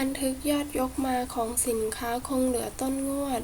บันทึกยอดยกมาของสินค้าคงเหลือต้นงวด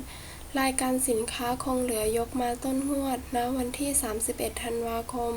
รายการสินค้าคงเหลือยกมาต้นงวด ณ วันที่ 31 ธันวาคม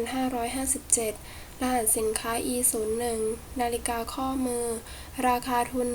2557 รหัสสินค้า E01 นาฬิกาข้อมือ ราคาทุน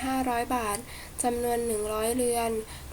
1,500 บาท จำนวน 100 เรือน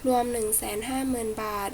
รวม 150,000 บาท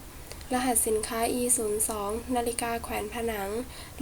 รหัสสินค้า E02 นาฬิกาแขวนผนัง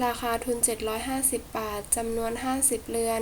ราคาทุน 750 บาท จำนวน 50 เรือน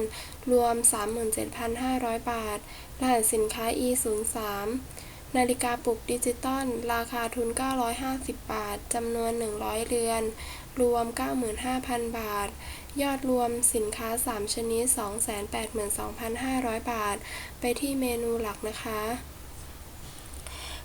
รวม 37,500 บาท รหัสสินค้า E03 นาฬิกาปลุกดิจิตอล ราคาทุน 950 บาท จำนวน 100 เรือน รวม 95,000 บาท ยอดรวมสินค้า 3 ชนิด 282,500 บาท ไปที่เมนูหลักนะคะ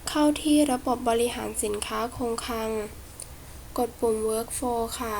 เข้าที่ระบบบริหารสินค้าคงคลัง กดปุ่ม Workflow ค่ะ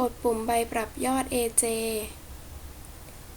กดปุ่มใบปรับยอด AJ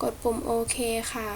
กดปุ่มโอเคค่ะ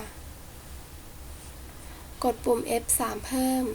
กดปุ่ม F3 เพิ่ม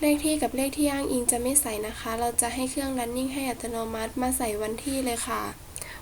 เลขที่กับเลขที่อ้างอิงจะไม่ใส่นะคะ เราจะให้เครื่อง running ให้อัตโนมัติมาใส่วันที่เลยค่ะ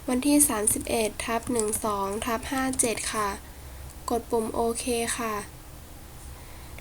วันที่ 31ทับ12ทับ57 ค่ะ กดปุ่มโอเคค่ะ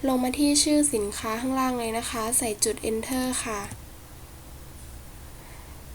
ลงมาที่ชื่อสินค้าข้างล่างเลยนะคะ ใส่จุด enter ค่ะ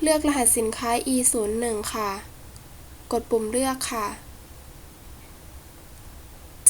เลือกรหัสสินค้า E01 ค่ะ กดปุ่มเลือกค่ะ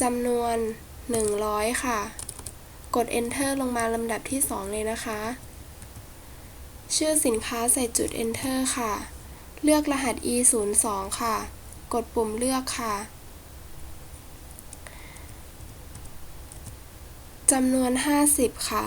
จำนวน 100 ค่ะ กด enter ลงมาลำดับที่ 2 เลยนะคะ ชื่อสินค้าใส่จุด enter ค่ะ เลือกรหัส E02 ค่ะ กดปุ่มเลือกค่ะ จำนวน 50 ค่ะ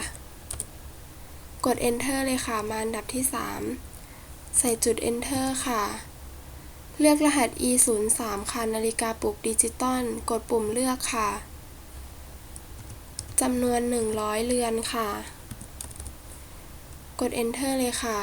กด enter เลยค่ะ มาอันดับที่ 3 ใส่จุด enter ค่ะ เลือกรหัส E03 ค่ะ นาฬิกาปลุกดิจิตอล กดปุ่มเลือกค่ะ จำนวน 100 เรือนค่ะ กด enter เลยค่ะ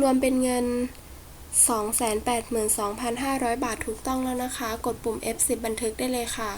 รวมเป็นเงิน 282,500 บาทถูกต้องแล้วนะคะ กดปุ่ม F10 บันทึกได้เลยค่ะ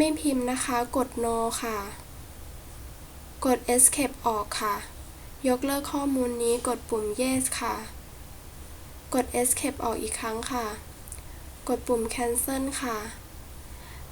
ไม่พิมพ์นะคะ กด no ค่ะ กด escape ออกค่ะ ยกเลิกข้อมูลนี้กดปุ่ม yes ค่ะ กด escape ออกอีกครั้งค่ะ กดปุ่ม cancel ค่ะ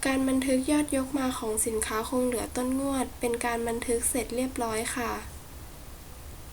การบันทึกยอดยกมาของสินค้าคงเหลือต้นงวด เป็นการบันทึกเสร็จเรียบร้อยค่ะ